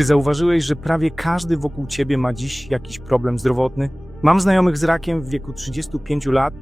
Czy zauważyłeś, że prawie każdy wokół ciebie ma dziś jakiś problem zdrowotny? Mam znajomych z rakiem w wieku 35 lat,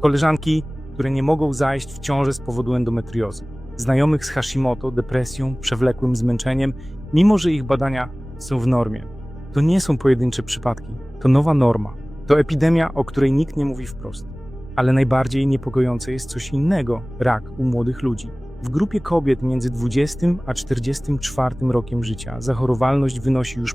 koleżanki, które nie mogą zajść w ciążę z powodu endometriozy, znajomych z Hashimoto, depresją, przewlekłym zmęczeniem, mimo że ich badania są w normie. To nie są pojedyncze przypadki, to nowa norma. To epidemia, o której nikt nie mówi wprost. Ale najbardziej niepokojące jest coś innego rak u młodych ludzi. W grupie kobiet między 20 a 44 rokiem życia zachorowalność wynosi już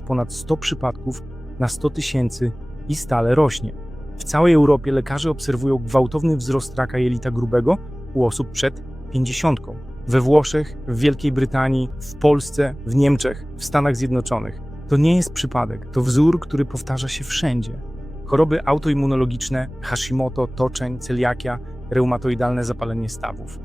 ponad 100 przypadków na 100 tysięcy i stale rośnie. W całej Europie lekarze obserwują gwałtowny wzrost raka jelita grubego u osób przed 50. We Włoszech, w Wielkiej Brytanii, w Polsce, w Niemczech, w Stanach Zjednoczonych. To nie jest przypadek, to wzór, który powtarza się wszędzie. Choroby autoimmunologiczne, Hashimoto, toczeń, celiakia, reumatoidalne zapalenie stawów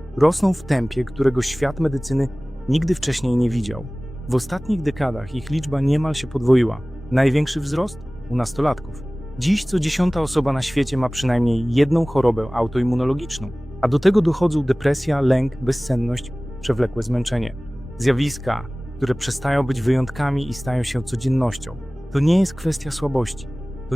rosną w tempie, którego świat medycyny nigdy wcześniej nie widział. W ostatnich dekadach ich liczba niemal się podwoiła. Największy wzrost u nastolatków. Dziś co dziesiąta osoba na świecie ma przynajmniej jedną chorobę autoimmunologiczną, a do tego dochodzą depresja, lęk, bezsenność, przewlekłe zmęczenie. Zjawiska, które przestają być wyjątkami i stają się codziennością. To nie jest kwestia słabości, to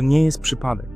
nie jest przypadek.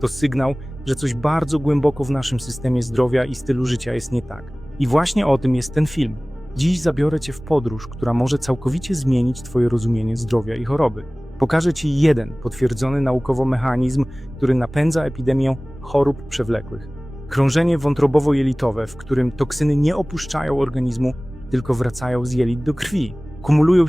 To sygnał, że coś bardzo głęboko w naszym systemie zdrowia i stylu życia jest nie tak. I właśnie o tym jest ten film. Dziś zabiorę Cię w podróż, która może całkowicie zmienić Twoje rozumienie zdrowia i choroby. Pokażę Ci jeden potwierdzony naukowo mechanizm, który napędza epidemię chorób przewlekłych. Krążenie wątrobowo-jelitowe, w którym toksyny nie opuszczają organizmu, tylko wracają z jelit do krwi. Kumulują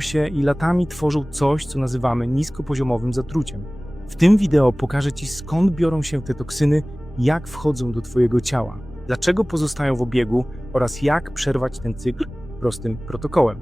się i latami tworzą coś, co nazywamy niskopoziomowym zatruciem. W tym wideo pokażę Ci skąd biorą się te toksyny, jak wchodzą do Twojego ciała, dlaczego pozostają w obiegu oraz jak przerwać ten cykl prostym protokołem.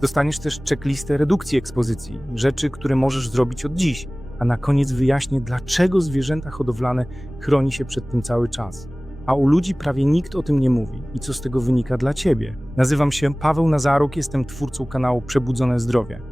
Dostaniesz też checklistę redukcji ekspozycji, rzeczy, które możesz zrobić od dziś, a na koniec wyjaśnię, dlaczego zwierzęta hodowlane chroni się przed tym cały czas. A u ludzi prawie nikt o tym nie mówi i co z tego wynika dla Ciebie. Nazywam się Paweł Nazaruk, jestem twórcą kanału Przebudzone Zdrowie.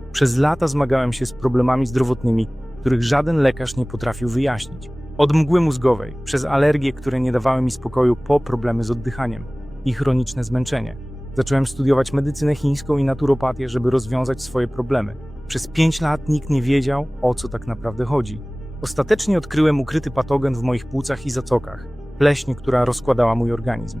Przez lata zmagałem się z problemami zdrowotnymi, których żaden lekarz nie potrafił wyjaśnić. Od mgły mózgowej, przez alergie, które nie dawały mi spokoju, po problemy z oddychaniem i chroniczne zmęczenie. Zacząłem studiować medycynę chińską i naturopatię, żeby rozwiązać swoje problemy. Przez pięć lat nikt nie wiedział, o co tak naprawdę chodzi. Ostatecznie odkryłem ukryty patogen w moich płucach i zacokach pleśń, która rozkładała mój organizm.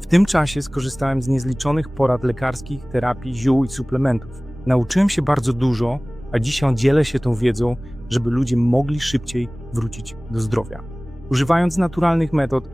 W tym czasie skorzystałem z niezliczonych porad lekarskich, terapii, ziół i suplementów. Nauczyłem się bardzo dużo, a dzisiaj dzielę się tą wiedzą, żeby ludzie mogli szybciej wrócić do zdrowia. Używając naturalnych metod,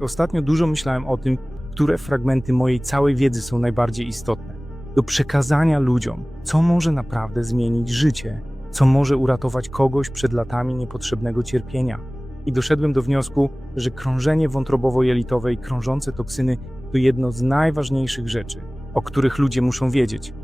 ostatnio dużo myślałem o tym, które fragmenty mojej całej wiedzy są najbardziej istotne. Do przekazania ludziom, co może naprawdę zmienić życie, co może uratować kogoś przed latami niepotrzebnego cierpienia. I doszedłem do wniosku, że krążenie wątrobowo-jelitowe i krążące toksyny to jedno z najważniejszych rzeczy, o których ludzie muszą wiedzieć.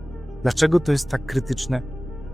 Dlaczego to jest tak krytyczne?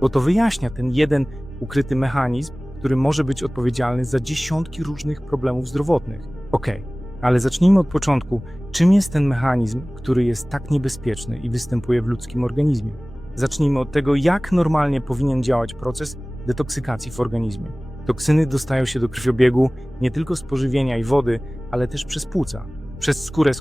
Bo to wyjaśnia ten jeden ukryty mechanizm, który może być odpowiedzialny za dziesiątki różnych problemów zdrowotnych. Okej, ale zacznijmy od początku. Czym jest ten mechanizm, który jest tak niebezpieczny i występuje w ludzkim organizmie? Zacznijmy od tego, jak normalnie powinien działać proces detoksykacji w organizmie. Toksyny dostają się do krwiobiegu nie tylko z pożywienia i wody, ale też przez płuca, przez skórę z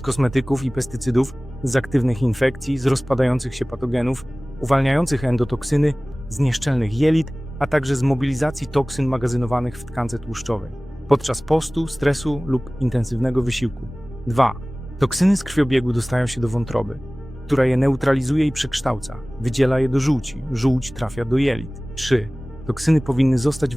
kosmetyków i pestycydów, z aktywnych infekcji, z rozpadających się patogenów, uwalniających endotoksyny, z nieszczelnych jelit, a także z mobilizacji toksyn magazynowanych w tkance tłuszczowej podczas postu, stresu lub intensywnego wysiłku. 2. Toksyny z krwiobiegu dostają się do wątroby, która je neutralizuje i przekształca, wydziela je do żółci, żółć trafia do jelit. 3. Toksyny powinny zostać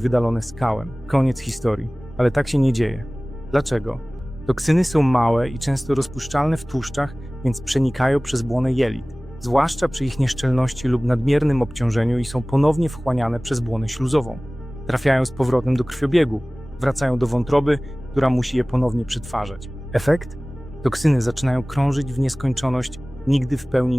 wydalone skałem. Koniec historii. Ale tak się nie dzieje. Dlaczego? Toksyny są małe i często rozpuszczalne w tłuszczach, więc przenikają przez błonę jelit, zwłaszcza przy ich nieszczelności lub nadmiernym obciążeniu i są ponownie wchłaniane przez błonę śluzową. Trafiają z powrotem do krwiobiegu, wracają do wątroby, która musi je ponownie przetwarzać. Efekt? Toksyny zaczynają krążyć w nieskończoność, nigdy w pełni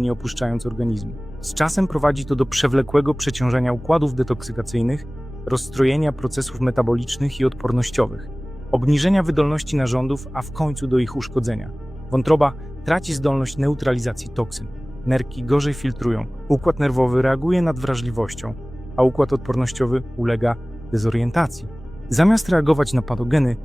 nie opuszczając organizmu. Z czasem prowadzi to do przewlekłego przeciążenia układów detoksykacyjnych, rozstrojenia procesów metabolicznych i odpornościowych, obniżenia wydolności narządów, a w końcu do ich uszkodzenia. Wątroba traci zdolność neutralizacji toksyn. Nerki gorzej filtrują, układ nerwowy reaguje nadwrażliwością, a układ odpornościowy ulega dezorientacji. Zamiast reagować na patogeny,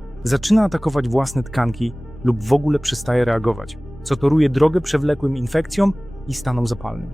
zaczyna atakować własne tkanki lub w ogóle przestaje reagować, co toruje drogę przewlekłym infekcjom i stanom zapalnym.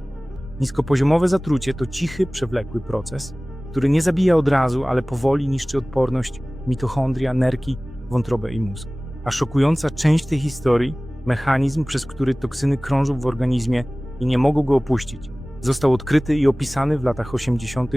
Niskopoziomowe zatrucie to cichy, przewlekły proces, który nie zabija od razu, ale powoli niszczy odporność, mitochondria, nerki, wątrobę i mózg. A szokująca część tej historii, mechanizm, przez który toksyny krążą w organizmie i nie mogą go opuścić, został odkryty i opisany w latach 80.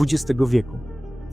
XX wieku.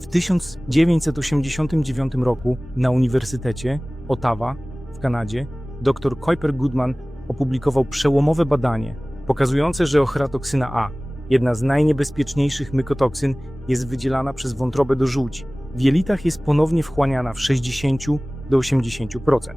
W 1989 roku na Uniwersytecie Ottawa w Kanadzie dr Kuiper Goodman opublikował przełomowe badanie pokazujące, że ochrotoksyna A, jedna z najniebezpieczniejszych mykotoksyn, jest wydzielana przez wątrobę do żółci. W jelitach jest ponownie wchłaniana w 60 do 80%.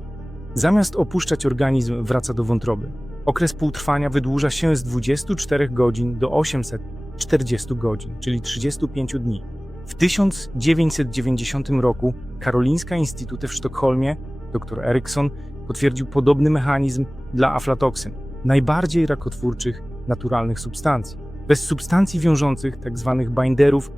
Zamiast opuszczać organizm, wraca do wątroby. Okres półtrwania wydłuża się z 24 godzin do 840 godzin, czyli 35 dni. W 1990 roku Karolinska Instytut w Sztokholmie, dr Eriksson, potwierdził podobny mechanizm dla aflatoksyn, najbardziej rakotwórczych naturalnych substancji. Bez substancji wiążących, tzw. binderów,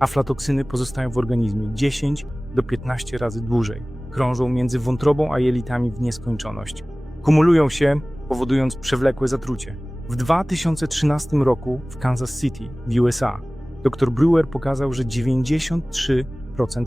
aflatoksyny pozostają w organizmie 10 do 15 razy dłużej. Krążą między wątrobą a jelitami w nieskończoność. Kumulują się, powodując przewlekłe zatrucie. W 2013 roku w Kansas City w USA dr Brewer pokazał, że 93%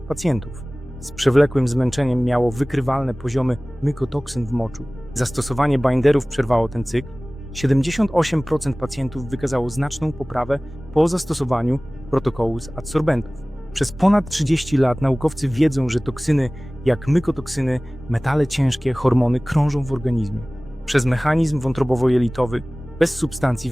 pacjentów z przewlekłym zmęczeniem miało wykrywalne poziomy mykotoksyn w moczu. Zastosowanie binderów przerwało ten cykl. 78% pacjentów wykazało znaczną poprawę po zastosowaniu protokołu z adsorbentów. Przez ponad 30 lat naukowcy wiedzą, że toksyny jak mykotoksyny, metale ciężkie, hormony krążą w organizmie. Przez mechanizm wątrobowo-jelitowy bez substancji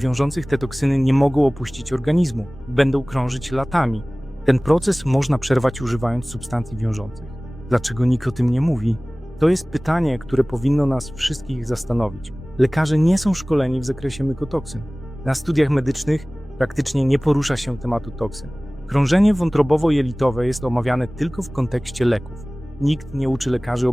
wiążących te toksyny nie mogą opuścić organizmu, będą krążyć latami. Ten proces można przerwać używając substancji wiążących. Dlaczego nikt o tym nie mówi? To jest pytanie, które powinno nas wszystkich zastanowić. Lekarze nie są szkoleni w zakresie mykotoksyn. Na studiach medycznych praktycznie nie porusza się tematu toksyn. Krążenie wątrobowo-jelitowe jest omawiane tylko w kontekście leków. Nikt nie uczy lekarzy o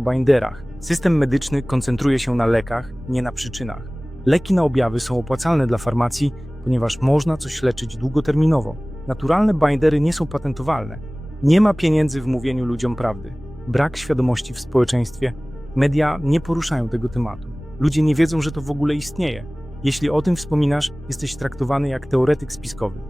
binderach. System medyczny koncentruje się na lekach, nie na przyczynach. Leki na objawy są opłacalne dla farmacji, ponieważ można coś leczyć długoterminowo. Naturalne bindery nie są patentowalne. Nie ma pieniędzy w mówieniu ludziom prawdy. Brak świadomości w społeczeństwie. Media nie poruszają tego tematu. Ludzie nie wiedzą, że to w ogóle istnieje. Jeśli o tym wspominasz, jesteś traktowany jak teoretyk spiskowy.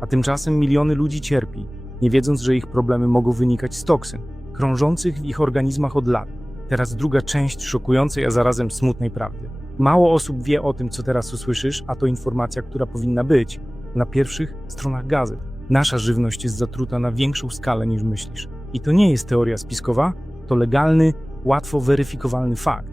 A tymczasem miliony ludzi cierpi, nie wiedząc, że ich problemy mogą wynikać z toksyn, krążących w ich organizmach od lat. Teraz druga część szokującej, a zarazem smutnej prawdy. Mało osób wie o tym, co teraz usłyszysz, a to informacja, która powinna być na pierwszych stronach gazet. Nasza żywność jest zatruta na większą skalę niż myślisz. I to nie jest teoria spiskowa, to legalny, łatwo weryfikowalny fakt,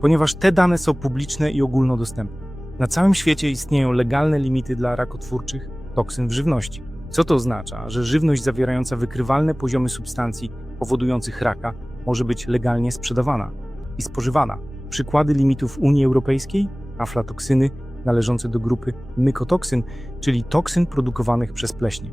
ponieważ te dane są publiczne i ogólnodostępne. Na całym świecie istnieją legalne limity dla rakotwórczych toksyn w żywności. Co to oznacza? Że żywność zawierająca wykrywalne poziomy substancji powodujących raka może być legalnie sprzedawana i spożywana. Przykłady limitów Unii Europejskiej, aflatoksyny należące do grupy mykotoksyn, czyli toksyn produkowanych przez pleśnie,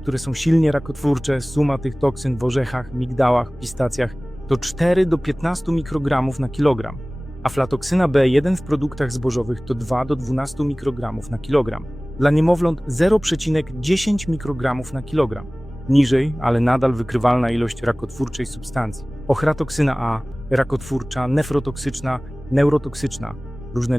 które są silnie rakotwórcze. Suma tych toksyn w orzechach, migdałach, pistacjach to 4 do 15 mikrogramów na kilogram. Aflatoksyna B1 w produktach zbożowych to 2 do 12 mikrogramów na kilogram. Dla niemowląt 0,10 mikrogramów na kilogram. Niżej, ale nadal wykrywalna ilość rakotwórczej substancji. Ochratoksyna A, rakotwórcza, nefrotoksyczna, neurotoksyczna. Różne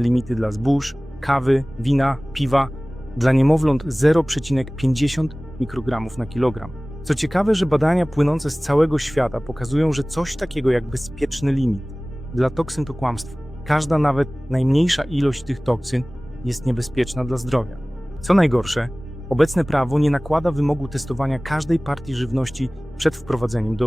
limity dla zbóż, kawy, wina, piwa. Dla niemowląt 0,50 mikrogramów na kilogram. Co ciekawe, że badania płynące z całego świata pokazują, że coś takiego jak bezpieczny limit dla toksyn to kłamstwo. Każda, nawet najmniejsza ilość tych toksyn jest niebezpieczna dla zdrowia. Co najgorsze, obecne prawo nie nakłada wymogu testowania każdej partii żywności przed wprowadzeniem do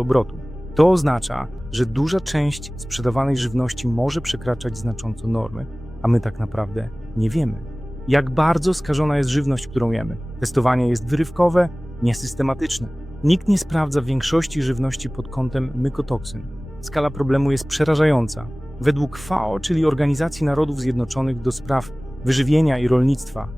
obrotu. To oznacza, że duża część sprzedawanej żywności może przekraczać znacząco normy, a my tak naprawdę nie wiemy, jak bardzo skażona jest żywność, którą jemy. Testowanie jest wyrywkowe, niesystematyczne. Nikt nie sprawdza większości żywności pod kątem mykotoksyn. Skala problemu jest przerażająca. Według FAO, czyli Organizacji Narodów Zjednoczonych do spraw wyżywienia i rolnictwa,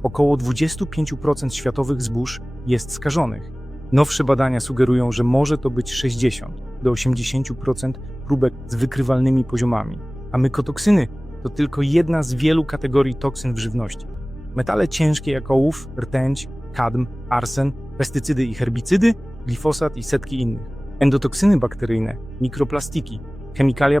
około 25% światowych zbóż jest skażonych. Nowsze badania sugerują, że może to być 60 do 80% próbek z wykrywalnymi poziomami, a mykotoksyny to tylko jedna z wielu kategorii toksyn w żywności. Metale ciężkie jak ołów, rtęć, kadm, arsen, pestycydy i herbicydy, glifosat i setki innych. Endotoksyny bakteryjne, mikroplastiki, chemikalia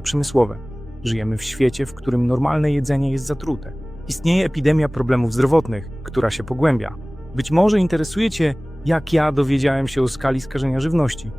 przemysłowe. Żyjemy w świecie, w którym normalne jedzenie jest zatrute. Istnieje epidemia problemów zdrowotnych, która się pogłębia. Być może interesuje Cię, jak ja dowiedziałem się o skali skażenia żywności.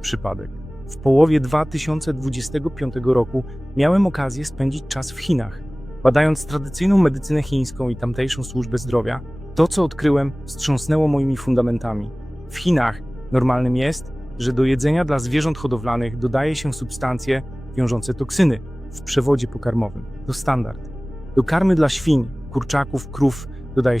Przypadek. W połowie 2025 roku miałem okazję spędzić czas w Chinach. Badając tradycyjną medycynę chińską i tamtejszą służbę zdrowia, to co odkryłem wstrząsnęło moimi fundamentami. W Chinach normalnym jest, że do jedzenia dla zwierząt hodowlanych dodaje się substancje wiążące toksyny w przewodzie pokarmowym. To standard. Do karmy dla świń, kurczaków, krów dodaje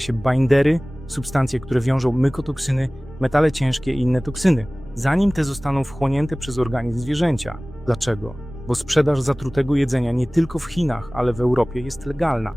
się bindery, substancje, które wiążą mykotoksyny, metale ciężkie i inne toksyny, zanim te zostaną wchłonięte przez organizm zwierzęcia. Dlaczego? Bo sprzedaż zatrutego jedzenia nie tylko w Chinach, ale w Europie jest legalna.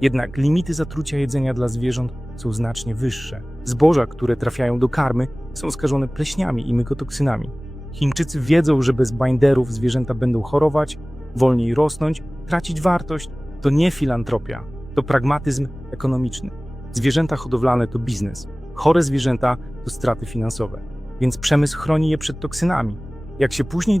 Jednak limity zatrucia jedzenia dla zwierząt są znacznie wyższe. Zboża, które trafiają do karmy, są skażone pleśniami i mykotoksynami. Chińczycy wiedzą, że bez binderów zwierzęta będą chorować, wolniej rosnąć, tracić wartość. To nie filantropia, to pragmatyzm ekonomiczny. Zwierzęta hodowlane to biznes, chore zwierzęta to straty finansowe, więc przemysł chroni je przed toksynami. Jak się później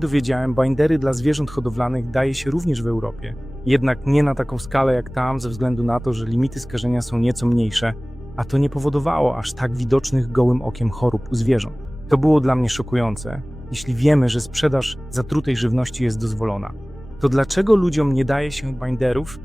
dowiedziałem, bindery dla zwierząt hodowlanych daje się również w Europie, jednak nie na taką skalę jak tam, ze względu na to, że limity skażenia są nieco mniejsze, a to nie powodowało aż tak widocznych gołym okiem chorób u zwierząt. To było dla mnie szokujące. Jeśli wiemy, że sprzedaż zatrutej żywności jest dozwolona, to dlaczego ludziom nie daje się binderów?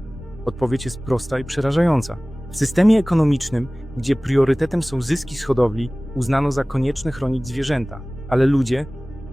Odpowiedź jest prosta i przerażająca. W systemie ekonomicznym, gdzie priorytetem są zyski z hodowli, uznano za konieczne chronić zwierzęta, ale ludzie,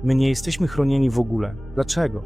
my nie jesteśmy chronieni w ogóle. Dlaczego?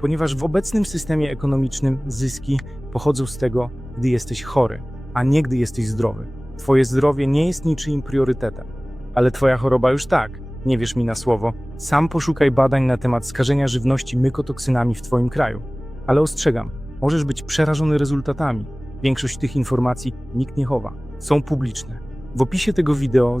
Ponieważ w obecnym systemie ekonomicznym zyski pochodzą z tego, gdy jesteś chory, a nie gdy jesteś zdrowy. Twoje zdrowie nie jest niczyim priorytetem, ale twoja choroba już tak. Nie wierz mi na słowo. Sam poszukaj badań na temat skażenia żywności mykotoksynami w twoim kraju. Ale ostrzegam, możesz być przerażony rezultatami. Większość tych informacji nikt nie chowa. Są publiczne. W opisie tego wideo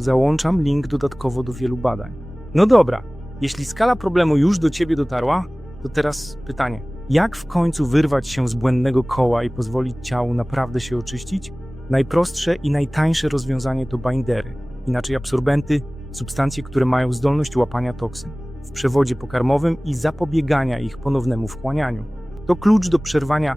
załączam link dodatkowo do wielu badań. No dobra, jeśli skala problemu już do ciebie dotarła, to teraz pytanie. Jak w końcu wyrwać się z błędnego koła i pozwolić ciału naprawdę się oczyścić? Najprostsze i najtańsze rozwiązanie to bindery, inaczej absorbenty, substancje, które mają zdolność łapania toksyn w przewodzie pokarmowym i zapobiegania ich ponownemu wchłanianiu. To klucz do przerwania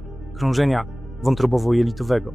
krążenia wątrobowo-jelitowego.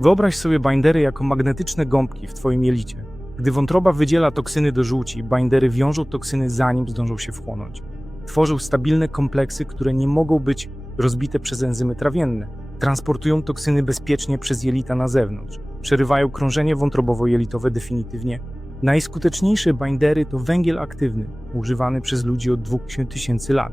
Wyobraź sobie bindery jako magnetyczne gąbki w Twoim jelicie. Gdy wątroba wydziela toksyny do żółci, bindery wiążą toksyny zanim zdążą się wchłonąć. Tworzą stabilne kompleksy, które nie mogą być rozbite przez enzymy trawienne. Transportują toksyny bezpiecznie przez jelita na zewnątrz. Przerywają krążenie wątrobowo-jelitowe definitywnie. Najskuteczniejsze bindery to węgiel aktywny, używany przez ludzi od 2000 lat.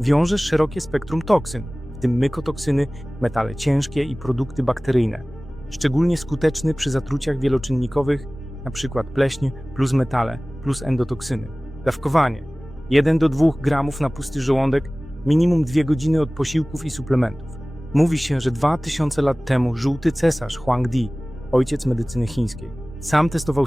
Wiąże szerokie spektrum toksyn, tym mykotoksyny, metale ciężkie i produkty bakteryjne. Szczególnie skuteczny przy zatruciach wieloczynnikowych, np. pleśń plus metale plus endotoksyny. Dawkowanie 1 do 2 gramów na pusty żołądek, minimum 2 godziny od posiłków i suplementów. Mówi się, że 2000 lat temu żółty cesarz Huang Di, ojciec medycyny chińskiej, sam testował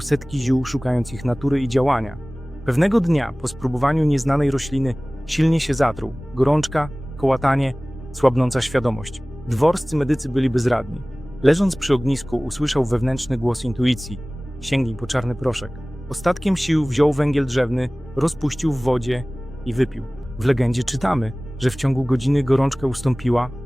setki ziół, szukając ich natury i działania. Pewnego dnia, po spróbowaniu nieznanej rośliny, silnie się zatruł. Gorączka, kołatanie, słabnąca świadomość. Dworscy medycy byli bezradni. Leżąc przy ognisku, usłyszał wewnętrzny głos intuicji. Sięgnij po czarny proszek. Ostatkiem sił wziął węgiel drzewny, rozpuścił w wodzie i wypił. W legendzie czytamy, że w ciągu godziny gorączka ustąpiła,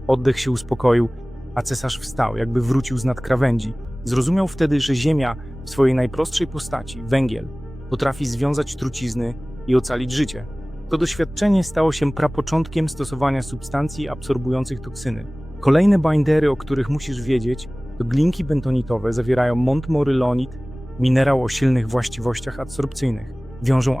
oddech się uspokoił, a cesarz wstał, jakby wrócił z nad krawędzi. Zrozumiał wtedy, że ziemia w swojej najprostszej postaci, węgiel, potrafi związać trucizny i ocalić życie. To doświadczenie stało się prapoczątkiem stosowania substancji absorbujących toksyny. Kolejne bindery, o których musisz wiedzieć, to glinki bentonitowe zawierają montmorillonit, minerał o silnych właściwościach adsorpcyjnych. Wiążą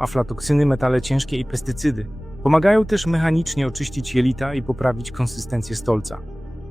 aflatoksyny, metale ciężkie i pestycydy. Pomagają też mechanicznie oczyścić jelita i poprawić konsystencję stolca.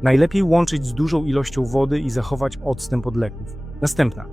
Najlepiej łączyć z dużą ilością wody i zachować odstęp od leków. Następna.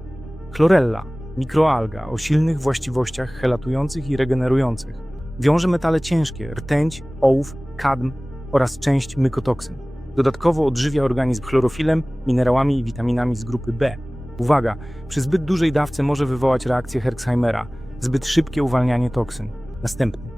Chlorella, mikroalga o silnych właściwościach helatujących i regenerujących. Wiąże metale ciężkie, rtęć, ołów, kadm oraz część mykotoksyn. Dodatkowo odżywia organizm chlorofilem, minerałami i witaminami z grupy B. Uwaga, przy zbyt dużej dawce może wywołać reakcję Herxheimera, zbyt szybkie uwalnianie toksyn. Następny.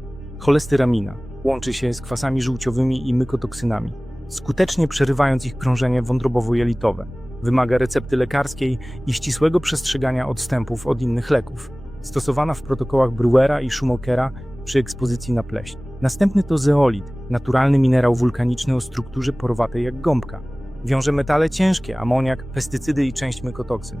Cholestyramina łączy się z kwasami żółciowymi i mykotoksynami, skutecznie przerywając ich krążenie wątrobowo-jelitowe. Wymaga recepty lekarskiej i ścisłego przestrzegania odstępów od innych leków. Stosowana w protokołach Brewera i Schumachera przy ekspozycji na pleśń. Następny to zeolit, naturalny minerał wulkaniczny o strukturze porowatej jak gąbka. Wiąże metale ciężkie, amoniak, pestycydy i część mykotoksyn.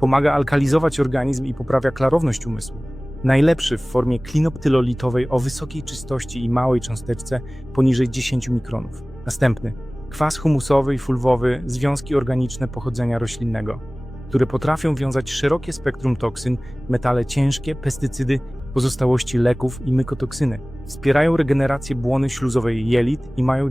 Pomaga alkalizować organizm i poprawia klarowność umysłu. Najlepszy w formie klinoptylolitowej o wysokiej czystości i małej cząsteczce poniżej 10 mikronów. Następny. Kwas humusowy i fulwowy, związki organiczne pochodzenia roślinnego, które potrafią wiązać szerokie spektrum toksyn, metale ciężkie, pestycydy, pozostałości leków i mykotoksyny. Wspierają regenerację błony śluzowej jelit i mają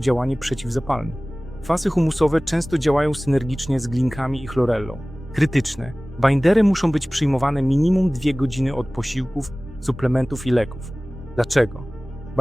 działanie przeciwzapalne. Kwasy humusowe często działają synergicznie z glinkami i chlorellą. Krytyczne. Bindery muszą być przyjmowane minimum 2 godziny od posiłków, suplementów i leków. Dlaczego?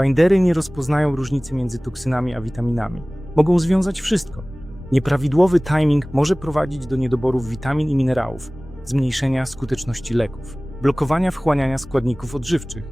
Bindery nie rozpoznają różnicy między toksynami a witaminami. Mogą związać wszystko. Nieprawidłowy timing może prowadzić do niedoborów witamin i minerałów, zmniejszenia skuteczności leków, blokowania wchłaniania składników odżywczych.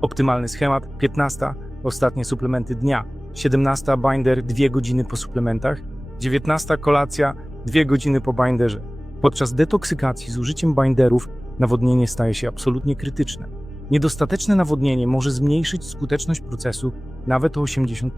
Optymalny schemat 15. Ostatnie suplementy dnia. 17. Binder 2 godziny po suplementach. 19. Kolacja 2 godziny po binderze. Podczas detoksykacji z użyciem binderów nawodnienie staje się absolutnie krytyczne. Niedostateczne nawodnienie może zmniejszyć skuteczność procesu nawet o 80%.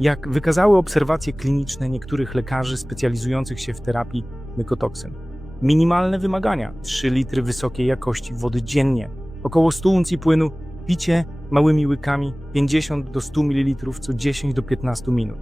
Jak wykazały obserwacje kliniczne niektórych lekarzy specjalizujących się w terapii mykotoksyn. Minimalne wymagania 3 litry wysokiej jakości wody dziennie, około 100 uncji płynu, picie małymi łykami 50 do 100 ml co 10 do 15 minut.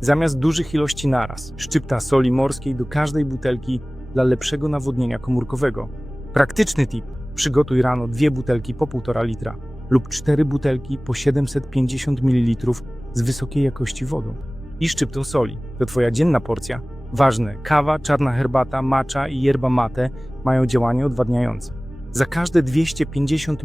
Zamiast dużych ilości naraz, szczypta soli morskiej do każdej butelki dla lepszego nawodnienia komórkowego. Praktyczny tip: przygotuj rano dwie butelki po 1,5 litra lub cztery butelki po 750 ml z wysokiej jakości wodą i szczyptą soli. To Twoja dzienna porcja. Ważne, kawa, czarna herbata, matcha i yerba mate mają działanie odwadniające. Za każde 250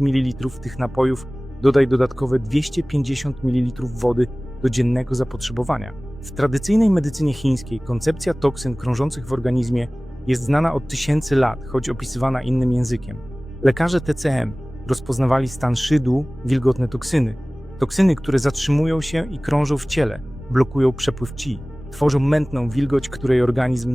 ml tych napojów dodaj dodatkowe 250 ml wody do dziennego zapotrzebowania. W tradycyjnej medycynie chińskiej koncepcja toksyn krążących w organizmie jest znana od tysięcy lat, choć opisywana innym językiem. Lekarze TCM rozpoznawali stan szydu, wilgotne toksyny. Toksyny, które zatrzymują się i krążą w ciele, blokują przepływ chi, tworzą mętną wilgoć, której organizm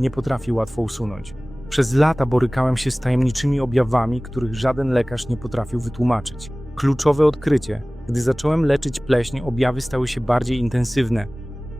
nie potrafi łatwo usunąć. Przez lata borykałem się z tajemniczymi objawami, których żaden lekarz nie potrafił wytłumaczyć. Kluczowe odkrycie. Gdy zacząłem leczyć pleśń, objawy stały się bardziej intensywne.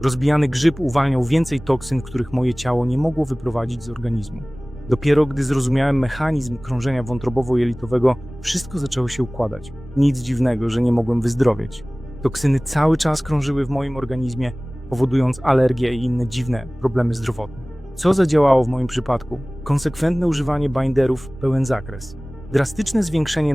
Rozbijany grzyb uwalniał więcej toksyn, których moje ciało nie mogło wyprowadzić z organizmu. Dopiero gdy zrozumiałem mechanizm krążenia wątrobowo-jelitowego, wszystko zaczęło się układać. Nic dziwnego, że nie mogłem wyzdrowieć. Toksyny cały czas krążyły w moim organizmie, powodując alergie i inne dziwne problemy zdrowotne. Co zadziałało w moim przypadku? Konsekwentne używanie binderów pełen zakres. Drastyczne zwiększenie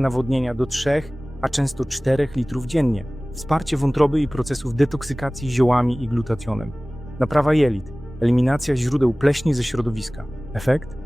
nawodnienia do 3, a często 4 litrów dziennie. Wsparcie wątroby i procesów detoksykacji ziołami i glutationem. Naprawa jelit. Eliminacja źródeł pleśni ze środowiska. Efekt?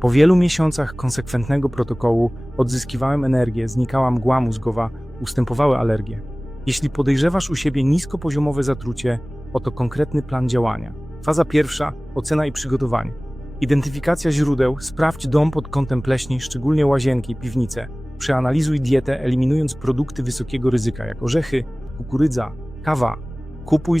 Po wielu miesiącach konsekwentnego protokołu odzyskiwałem energię, znikała mgła mózgowa, ustępowały alergie. Jeśli podejrzewasz u siebie niskopoziomowe zatrucie, oto konkretny plan działania. Faza pierwsza ocena i przygotowanie. Identyfikacja źródeł, sprawdź dom pod kątem pleśni, szczególnie łazienki, piwnice. Przeanalizuj dietę, eliminując produkty wysokiego ryzyka, jak orzechy, kukurydza, kawa. Kupuj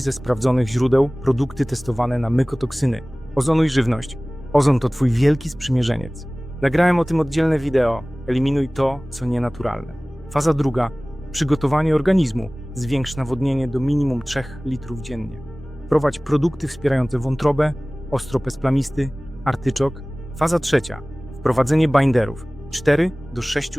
ze sprawdzonych źródeł produkty testowane na mykotoksyny. Ozonuj żywność. Ozon to twój wielki sprzymierzeniec. Nagrałem o tym oddzielne wideo. Eliminuj to, co nienaturalne. Faza druga. Przygotowanie organizmu. Zwiększ nawodnienie do minimum 3 litrów dziennie. Prowadź produkty wspierające wątrobę, ostropes plamisty, artyczok. Faza trzecia. Wprowadzenie binderów. 4 do 6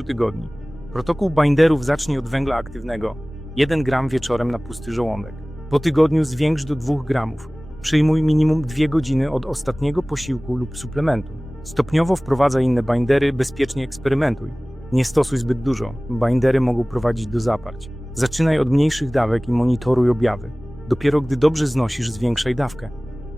tygodni. Protokół binderów zacznij od węgla aktywnego. 1 gram wieczorem na pusty żołądek. Po tygodniu zwiększ do 2 gramów. Przyjmuj minimum 2 godziny od ostatniego posiłku lub suplementu. Stopniowo wprowadzaj inne bindery, bezpiecznie eksperymentuj. Nie stosuj zbyt dużo. Bindery mogą prowadzić do zaparć. Zaczynaj od mniejszych dawek i monitoruj objawy. Dopiero gdy dobrze znosisz, zwiększaj dawkę.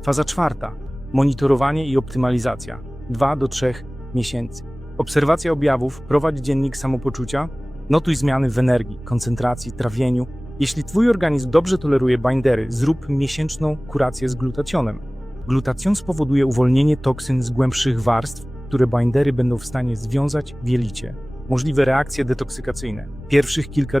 Faza czwarta. Monitorowanie i optymalizacja. 2 do 3 miesięcy. Obserwacja objawów, prowadź dziennik samopoczucia, notuj zmiany w energii, koncentracji, trawieniu. Jeśli Twój organizm dobrze toleruje bindery, zrób miesięczną kurację z glutationem. Glutacjon spowoduje uwolnienie toksyn z głębszych warstw, które bindery będą w stanie związać w jelicie. Możliwe reakcje detoksykacyjne. Pierwszych kilka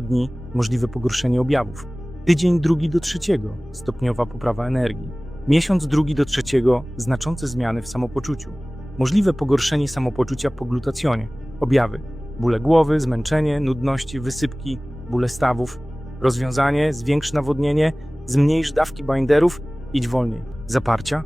dni możliwe pogorszenie objawów. Tydzień drugi do trzeciego stopniowa poprawa energii. Miesiąc drugi do trzeciego znaczące zmiany w samopoczuciu. Możliwe pogorszenie samopoczucia po glutacjonie. Objawy: bóle głowy, zmęczenie, nudności, wysypki, bóle stawów. Rozwiązanie: zwiększ nawodnienie, zmniejsz dawki binderów, idź wolniej. Zaparcia?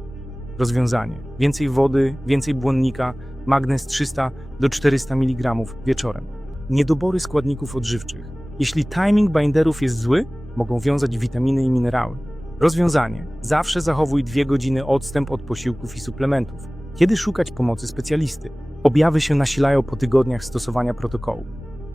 Rozwiązanie: więcej wody, więcej błonnika, magnez 300 do 400 mg wieczorem. Niedobory składników odżywczych. Jeśli timing binderów jest zły, mogą wiązać witaminy i minerały. Rozwiązanie. Zawsze zachowuj dwie godziny odstęp od posiłków i suplementów. Kiedy szukać pomocy specjalisty? Objawy się nasilają po tygodniach stosowania protokołu.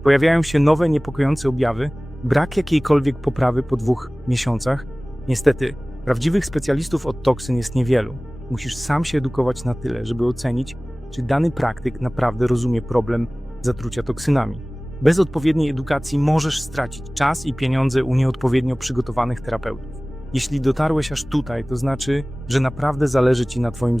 Pojawiają się nowe, niepokojące objawy, brak jakiejkolwiek poprawy po dwóch miesiącach. Niestety, prawdziwych specjalistów od toksyn jest niewielu. Musisz sam się edukować na tyle, żeby ocenić, czy dany praktyk naprawdę rozumie problem zatrucia toksynami. Bez odpowiedniej edukacji możesz stracić czas i pieniądze u nieodpowiednio przygotowanych terapeutów. Jeśli dotarłeś aż tutaj, to znaczy, że naprawdę zależy Ci na Twoim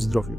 zdrowiu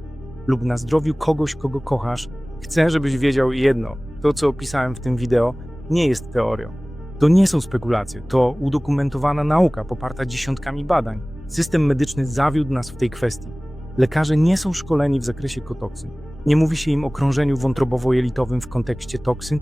lub na zdrowiu kogoś, kogo kochasz. Chcę, żebyś wiedział jedno: to, co opisałem w tym wideo, nie jest teorią. To nie są spekulacje, to udokumentowana nauka poparta dziesiątkami badań. System medyczny zawiódł nas w tej kwestii. Lekarze nie są szkoleni w zakresie kotoksyn. Nie mówi się im o krążeniu wątrobowo-jelitowym w kontekście toksyn,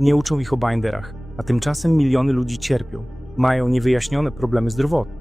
nie uczą ich o binderach, a tymczasem miliony ludzi cierpią, mają niewyjaśnione problemy zdrowotne.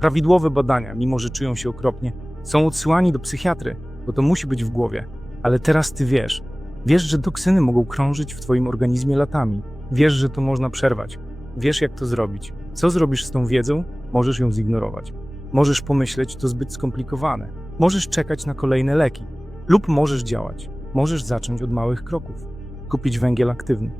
Prawidłowe badania, mimo że czują się okropnie, są odsyłani do psychiatry, bo to musi być w głowie. Ale teraz ty wiesz. Wiesz, że toksyny mogą krążyć w twoim organizmie latami. Wiesz, że to można przerwać. Wiesz, jak to zrobić. Co zrobisz z tą wiedzą? Możesz ją zignorować. Możesz pomyśleć, to zbyt skomplikowane. Możesz czekać na kolejne leki. Lub możesz działać. Możesz zacząć od małych kroków. Kupić węgiel aktywny,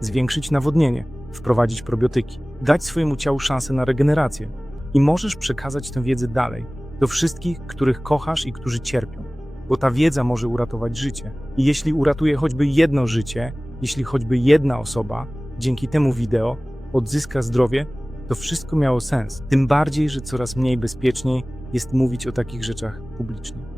zwiększyć nawodnienie, wprowadzić probiotyki, dać swojemu ciału szansę na regenerację. I możesz przekazać tę wiedzę dalej, do wszystkich, których kochasz i którzy cierpią. Bo ta wiedza może uratować życie. I jeśli uratuje choćby jedno życie, jeśli choćby jedna osoba dzięki temu wideo odzyska zdrowie, to wszystko miało sens. Tym bardziej, że coraz mniej bezpieczniej jest mówić o takich rzeczach publicznie.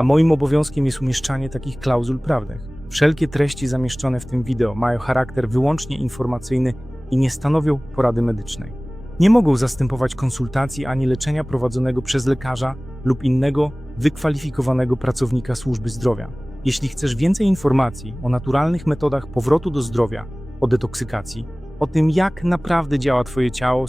A moim obowiązkiem jest umieszczanie takich klauzul prawnych. Wszelkie treści zamieszczone w tym wideo mają charakter wyłącznie informacyjny i nie stanowią porady medycznej. Nie mogą zastępować konsultacji ani leczenia prowadzonego przez lekarza lub innego wykwalifikowanego pracownika służby zdrowia. Jeśli chcesz więcej informacji o naturalnych metodach powrotu do zdrowia, o detoksykacji, o tym jak naprawdę działa Twoje ciało,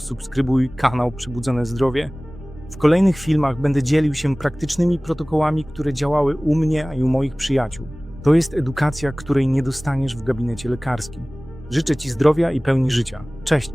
subskrybuj kanał Przybudzone Zdrowie. W kolejnych filmach będę dzielił się praktycznymi protokołami, które działały u mnie i u moich przyjaciół. To jest edukacja, której nie dostaniesz w gabinecie lekarskim. Życzę Ci zdrowia i pełni życia. Cześć!